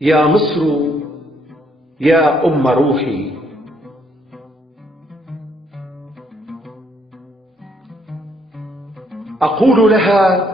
يا مصر يا أم روحي. أقول لها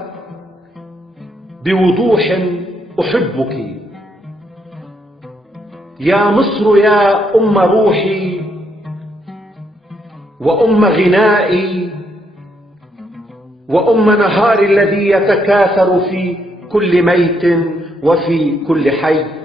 بوضوح أحبك. يا مصر يا أم روحي وأم غنائي وأم نهار الذي يتكاثر في كل ميت وفي كل حي.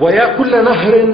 ويا كل نهر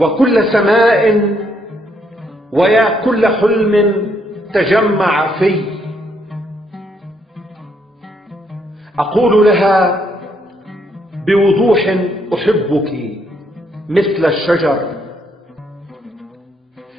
وكل سماء ويا كل حلم تجمع في. أقول لها بوضوح أحبك مثل الشجر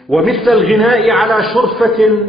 ومثل الغناء على شرفة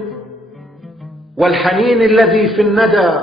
والحنين الذي في الندى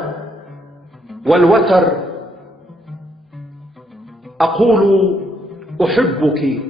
والوتر أقول أحبك.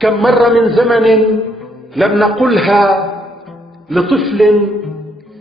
كم مر من زمن لم نقلها لطفل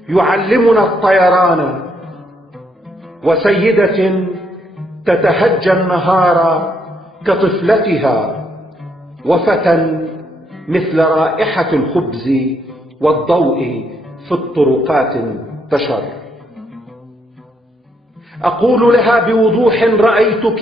يعلمنا الطيران وسيدة تتهجى النهار كطفلتها وفتى مثل رائحة الخبز والضوء في الطرقات انتشر أقول لها بوضوح رأيتك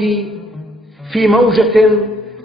في موجة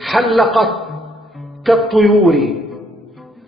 حلقت كالطيور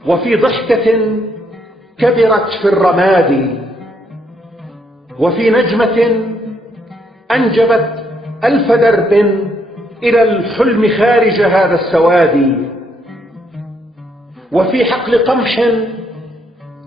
وفي ضحكة كبرت في الرماد وفي نجمة أنجبت ألف درب إلى الحلم خارج هذا السواد وفي حقل قمح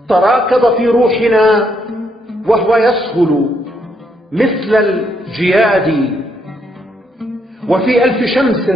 تراكض في روحنا وهو يسهل مثل الجياد. وفي ألف شمس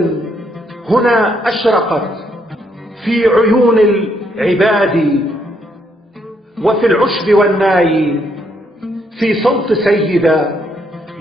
هنا أشرقت في عيون العباد. وفي العشب والناي في صوت سيدة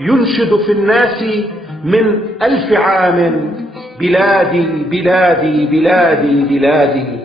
ينشد في الناس من ألف عام. بلادي بلادي بلادي بلادي.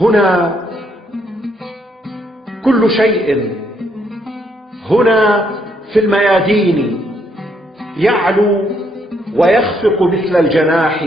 هنا كل شيء. هنا في الميادين يعلو ويخفق مثل الجناح.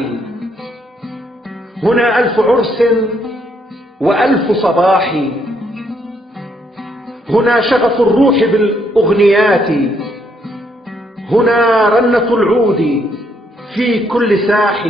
هنا ألف عرس وألف صباح. هنا شغف الروح بالأغنيات. هنا رنة العود في كل ساح.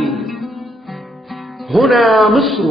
هنا مصر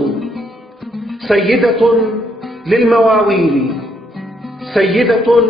سيدة للمواويل. سيدة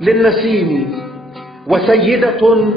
للنسيم وسيدة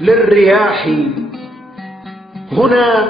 للرياح. هنا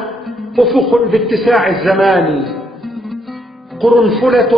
أفق باتساع الزمان قرنفلة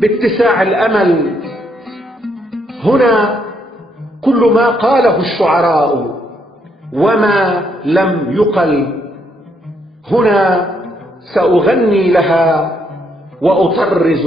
باتساع الأمل. هنا كل ما قاله الشعراء وما لم يقل. هنا سأغني لها وأطرز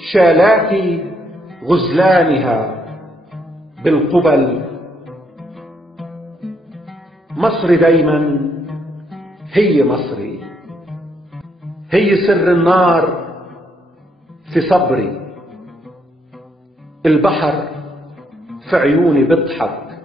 شالات غزلانها بالقبل. مصر دايما هي مصري. هي سر النار في صبري. البحر في عيوني بيضحك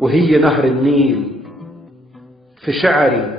وهي نهر النيل في شعري.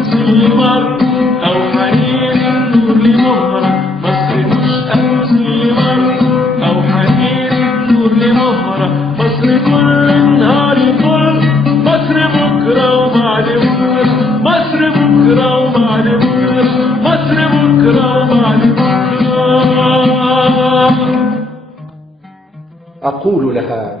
أقول لها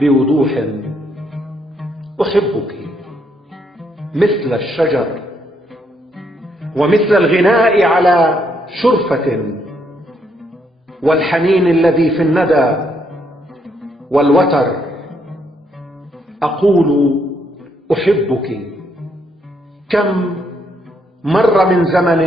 بوضوح أحبك مثل الشجر ومثل الغناء على شرفة والحنين الذي في الندى والوتر. أقول أحبك كم مر من زمن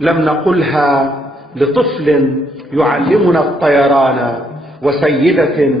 لم نقلها لطفل يعلمنا الطيران. وسيدة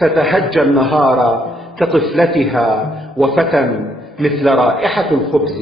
تتهجى النهار كطفلتها وفتى مثل رائحة الخبز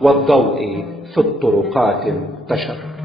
والضوء في الطرقات انتشر.